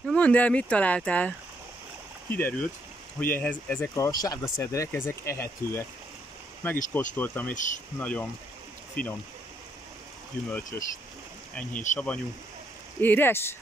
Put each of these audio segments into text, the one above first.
Na mondd el, mit találtál? Kiderült, hogy ehhez, ezek a sárga szedrek, ezek ehetőek. Meg is kóstoltam, és nagyon finom, gyümölcsös, enyhén savanyú. Édes?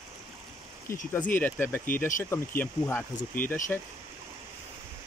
Kicsit az érettebbek édesek, amik ilyen puhák, azok édesek,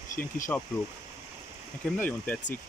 és ilyen kis aprók. Nekem nagyon tetszik.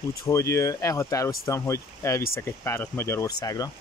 Úgyhogy elhatároztam, hogy elviszek egy párat Magyarországra.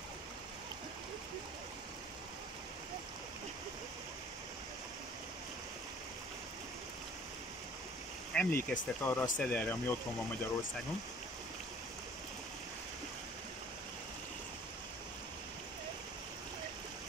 Emlékeztet arra a szederre, ami otthon van Magyarországon.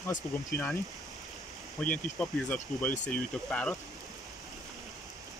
Azt fogom csinálni, hogy ilyen kis papírzacskóba összegyűjtök párat,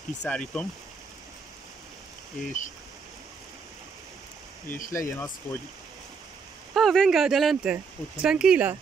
kiszárítom, és, és legyen az, hogy Ah, venga adelante. Tranquila.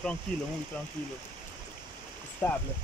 tranquillo, muy tranquillo, stable.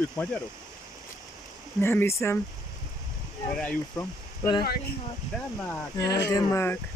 Ők magyarok? Nem hiszem. Where are you from? Vala. Denmark! Ah, Denmark.